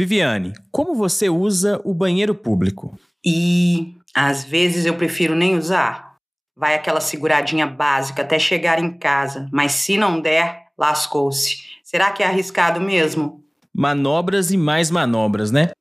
Viviane, como você usa o banheiro público? E às vezes eu prefiro nem usar. Vai aquela seguradinha básica até chegar em casa, mas se não der, lascou-se. Será que é arriscado mesmo? Manobras e mais manobras, né?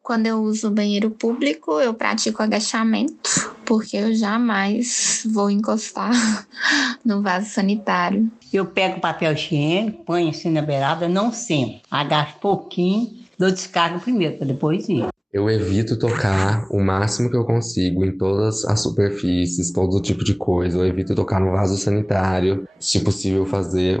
Quando eu uso o banheiro público, eu pratico agachamento, porque eu jamais vou encostar no vaso sanitário. Eu pego papel higiênico, ponho assim na beirada, não sempre. Agacho pouquinho, dou descarga primeiro, para depois ir. Eu evito tocar o máximo que eu consigo em todas as superfícies, todo tipo de coisa. Eu evito tocar no vaso sanitário. Se possível, fazer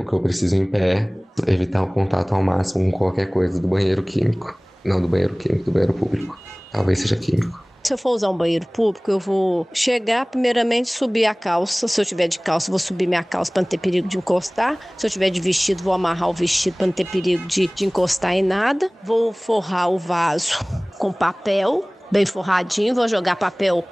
o que eu preciso em pé. Evitar o contato ao máximo com qualquer coisa do banheiro químico. Não do banheiro químico, do banheiro público. Talvez seja químico. Se eu for usar um banheiro público, eu vou chegar, primeiramente, subir a calça. Se eu tiver de calça, vou subir minha calça para não ter perigo de encostar. Se eu tiver de vestido, vou amarrar o vestido para não ter perigo de, de encostar em nada. Vou forrar o vaso com papel bem forradinho. Vou jogar papel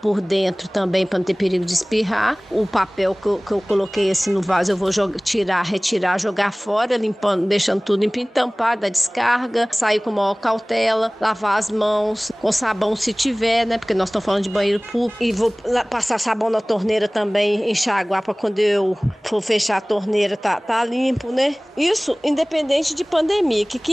por dentro também para não ter perigo de espirrar. O papel que eu, que eu coloquei assim no vaso eu vou jogar, tirar, retirar, jogar fora, limpando, deixando tudo limpo, tampar da descarga, sair com maior cautela, lavar as mãos com sabão se tiver, né? Porque nós estamos falando de banheiro público. E vou passar sabão na torneira também, enxaguar para quando eu for fechar a torneira tá, tá limpo, né? Isso independente de pandemia, que, que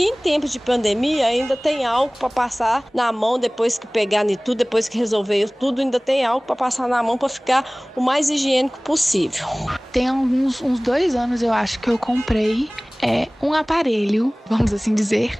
em tempos de pandemia ainda tem algo para passar na mão depois que pegar pegar em tudo, depois que resolver tudo, ainda tem algo para passar na mão para ficar o mais higiênico possível. Tem alguns uns dois anos, eu acho, que eu comprei é, um aparelho, vamos assim dizer,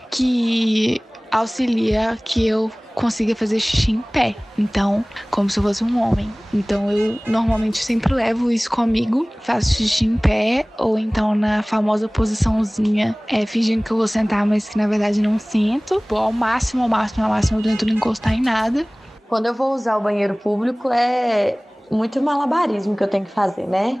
que auxilia que eu consiga fazer xixi em pé. Então, como se eu fosse um homem. Então, eu normalmente sempre levo isso comigo, faço xixi em pé, ou então na famosa posiçãozinha, é, fingindo que eu vou sentar, mas que na verdade não sinto. Vou ao máximo, ao máximo, ao máximo, eu tento não encostar em nada. Quando eu vou usar o banheiro público, é muito malabarismo que eu tenho que fazer, né?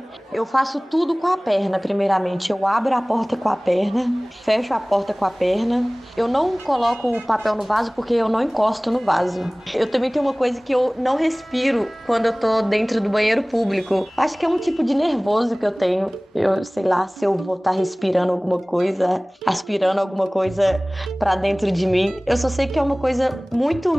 Eu faço tudo com a perna, primeiramente. Eu abro a porta com a perna, fecho a porta com a perna. Eu não coloco o papel no vaso porque eu não encosto no vaso. Eu também tenho uma coisa que eu não respiro quando eu tô dentro do banheiro público. Acho que é um tipo de nervoso que eu tenho. Eu sei lá se eu vou estar tá respirando alguma coisa, aspirando alguma coisa para dentro de mim. Eu só sei que é uma coisa muito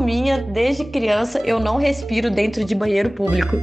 minha desde criança. Eu não respiro dentro de banheiro público.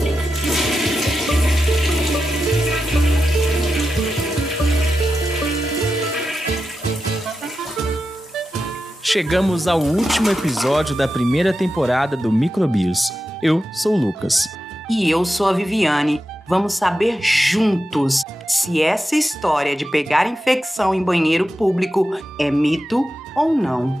Chegamos ao último episódio da primeira temporada do Microbios. Eu sou o Lucas. E eu sou a Viviane. Vamos saber juntos se essa história de pegar infecção em banheiro público é mito ou não.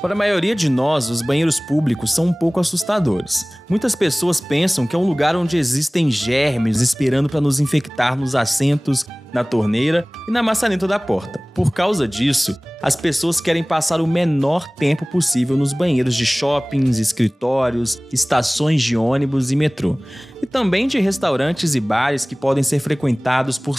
Para a maioria de nós, os banheiros públicos são um pouco assustadores. Muitas pessoas pensam que é um lugar onde existem germes esperando para nos infectar nos assentos, na torneira e na maçaneta da porta. Por causa disso, as pessoas querem passar o menor tempo possível nos banheiros de shoppings, escritórios, estações de ônibus e metrô. E também de restaurantes e bares que podem ser frequentados por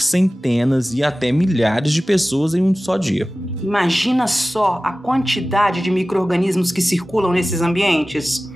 centenas e até milhares de pessoas em um só dia. Imagina só a quantidade de micro-organismos que circulam nesses ambientes.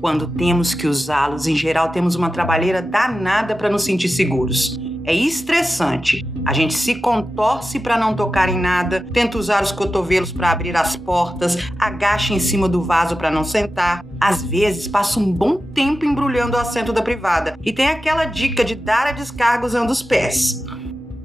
Quando temos que usá-los, em geral temos uma trabalheira danada para nos sentir seguros. É estressante. A gente se contorce para não tocar em nada, tenta usar os cotovelos para abrir as portas, agacha em cima do vaso para não sentar. Às vezes passa um bom tempo embrulhando o assento da privada. E tem aquela dica de dar a descarga usando os pés.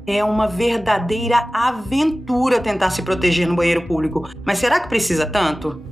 É uma verdadeira aventura tentar se proteger no banheiro público. Mas será que precisa tanto?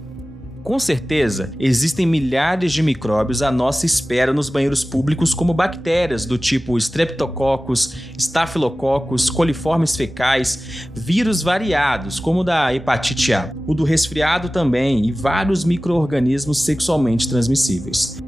Com certeza, existem milhares de micróbios à nossa espera nos banheiros públicos, como bactérias do tipo Streptococcus, Staphylococcus, coliformes fecais, vírus variados, como o da hepatite A, o do resfriado também e vários micro-organismos sexualmente transmissíveis.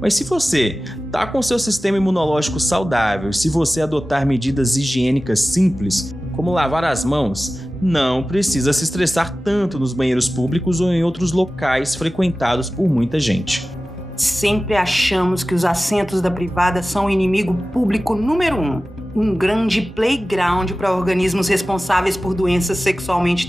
Mas se você tá com seu sistema imunológico saudável, se você adotar medidas higiênicas simples, como lavar as mãos, não precisa se estressar tanto nos banheiros públicos ou em outros locais frequentados por muita gente. Sempre achamos que os assentos da privada são o inimigo público número um. Um grande playground para organismos responsáveis por doenças sexualmente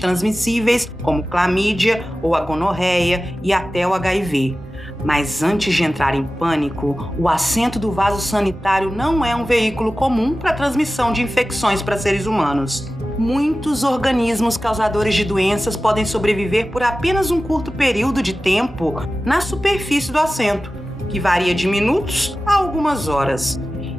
transmissíveis, como clamídia ou a gonorreia e até o HIV. Mas antes de entrar em pânico, o assento do vaso sanitário não é um veículo comum para transmissão de infecções para seres humanos. muitos organismos causadores de doenças podem sobreviver por apenas um curto período de tempo na superfície do assento, que varia de minutos a algumas horas.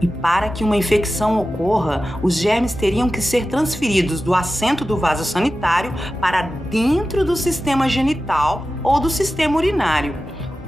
E para que uma infecção ocorra, os germes teriam que ser transferidos do assento do vaso sanitário para dentro do sistema genital ou do sistema urinário,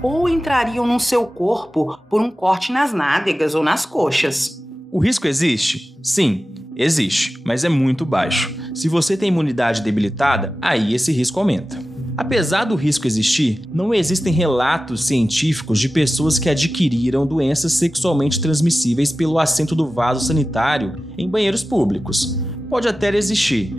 ou entrariam no seu corpo por um corte nas nádegas ou nas coxas. O risco existe? Sim, existe, mas é muito baixo. Se você tem imunidade debilitada, aí esse risco aumenta. Apesar do risco existir, não existem relatos científicos de pessoas que adquiriram doenças sexualmente transmissíveis pelo assento do vaso sanitário em banheiros públicos. Pode até existir,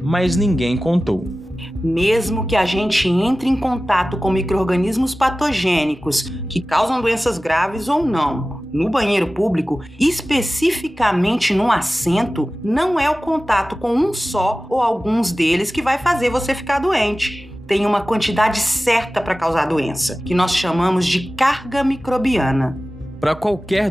mas ninguém contou. Mesmo que a gente entre em contato com micro-organismos patogênicos que causam doenças graves ou não, no banheiro público, especificamente no assento, não é o contato com um só ou alguns deles que vai fazer você ficar doente tem uma quantidade certa para causar doença, que nós chamamos de carga microbiana. Para qualquer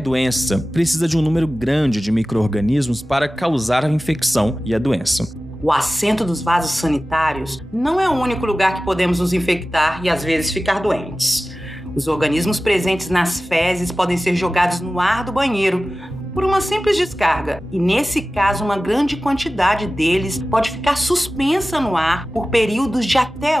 doença, precisa de um número grande de micro-organismos para causar a infecção e a doença. O assento dos vasos sanitários não é o único lugar que podemos nos infectar e às vezes ficar doentes. Os organismos presentes nas fezes podem ser jogados no ar do banheiro, por uma simples descarga. E nesse caso, uma grande quantidade deles pode ficar suspensa no ar por períodos de até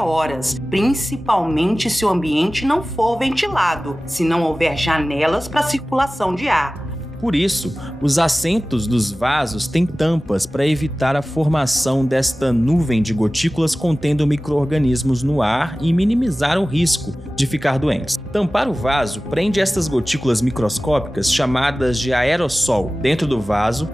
horas, principalmente se o ambiente não for ventilado, se não houver janelas para circulação de ar. Por isso, os assentos dos vasos têm tampas para evitar a formação desta nuvem de gotículas contendo micro-organismos no ar e minimizar o risco de ficar doentes. Tampar o vaso prende estas gotículas microscópicas chamadas de aerossol dentro do vaso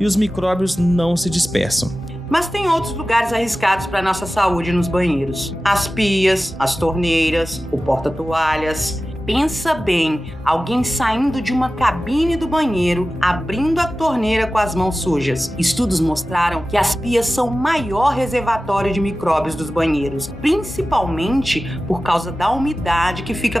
e os micróbios não se dispersam. Mas tem outros lugares arriscados para nossa saúde nos banheiros: as pias, as torneiras, o porta-toalhas. Pensa bem, alguém saindo de uma cabine do banheiro, abrindo a torneira com as mãos sujas. Estudos mostraram que as pias são o maior reservatório de micróbios dos banheiros, principalmente por causa da umidade que fica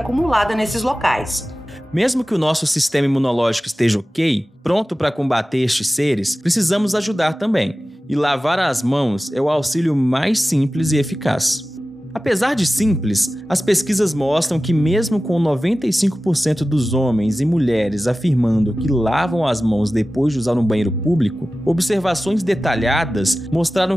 acumulada nesses locais. Mesmo que o nosso sistema imunológico esteja ok, pronto para combater estes seres, precisamos ajudar também. E lavar as mãos é o auxílio mais simples e eficaz. Apesar de simples, as pesquisas mostram que, mesmo com 95% dos homens e mulheres afirmando que lavam as mãos depois de usar um banheiro público, observações detalhadas mostraram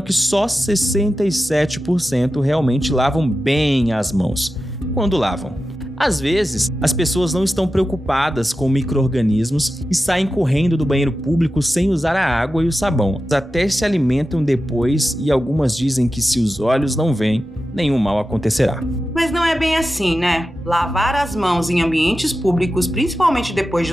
que só 67% realmente lavam bem as mãos quando lavam. Às vezes, as pessoas não estão preocupadas com micro-organismos e saem correndo do banheiro público sem usar a água e o sabão. Até se alimentam depois e algumas dizem que se os olhos não veem, nenhum mal acontecerá. Mas não é bem assim, né? Lavar as mãos em ambientes públicos, principalmente depois de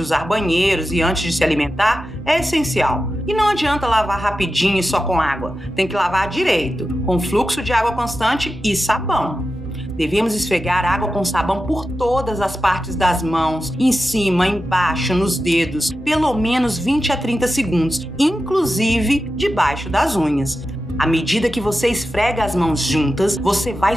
usar banheiros e antes de se alimentar, é essencial. E não adianta lavar rapidinho e só com água. Tem que lavar direito, com fluxo de água constante e sabão. Devemos esfregar água com sabão por todas as partes das mãos, em cima, embaixo, nos dedos, pelo menos 20 a 30 segundos, inclusive debaixo das unhas. À medida que você esfrega as mãos juntas, você vai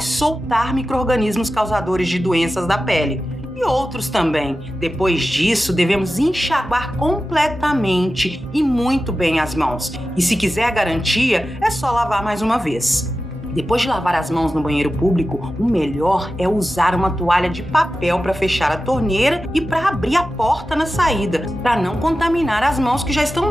soltar micro-organismos causadores de doenças da pele e outros também. Depois disso, devemos enxaguar completamente e muito bem as mãos. E se quiser garantia, é só lavar mais uma vez. Depois de lavar as mãos no banheiro público, o melhor é usar uma toalha de papel para fechar a torneira e para abrir a porta na saída, para não contaminar as mãos que já estão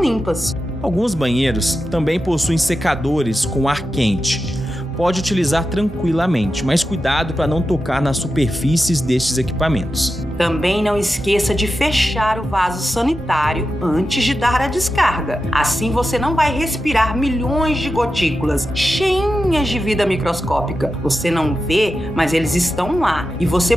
limpas. Alguns banheiros também possuem secadores com ar quente. Pode utilizar tranquilamente, mas cuidado para não tocar nas superfícies destes equipamentos. Também não esqueça de fechar o vaso sanitário antes de dar a descarga. Assim você não vai respirar milhões de gotículas cheias de vida microscópica. Você não vê, mas eles estão lá e você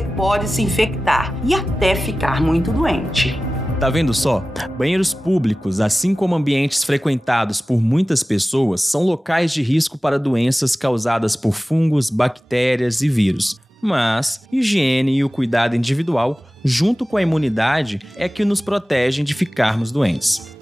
pode se infectar e até ficar muito doente. Tá vendo só? Banheiros públicos, assim como ambientes frequentados por muitas pessoas, são locais de risco para doenças causadas por fungos, bactérias e vírus. Mas higiene e o cuidado individual, junto com a imunidade, é que nos protegem de ficarmos doentes.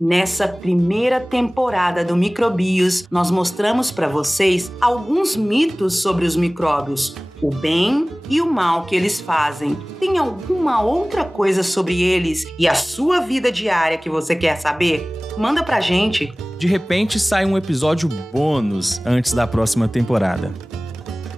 Nessa primeira temporada do Microbios, nós mostramos para vocês alguns mitos sobre os micróbios, o bem e o mal que eles fazem. Tem alguma outra coisa sobre eles e a sua vida diária que você quer saber? Manda pra gente De repente sai um episódio bônus antes da próxima temporada.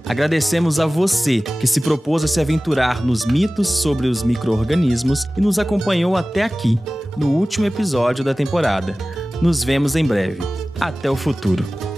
Agradecemos a você que se propôs a se aventurar nos mitos sobre os micro-organismos e nos acompanhou até aqui, no último episódio da temporada. Nos vemos em breve. Até o futuro.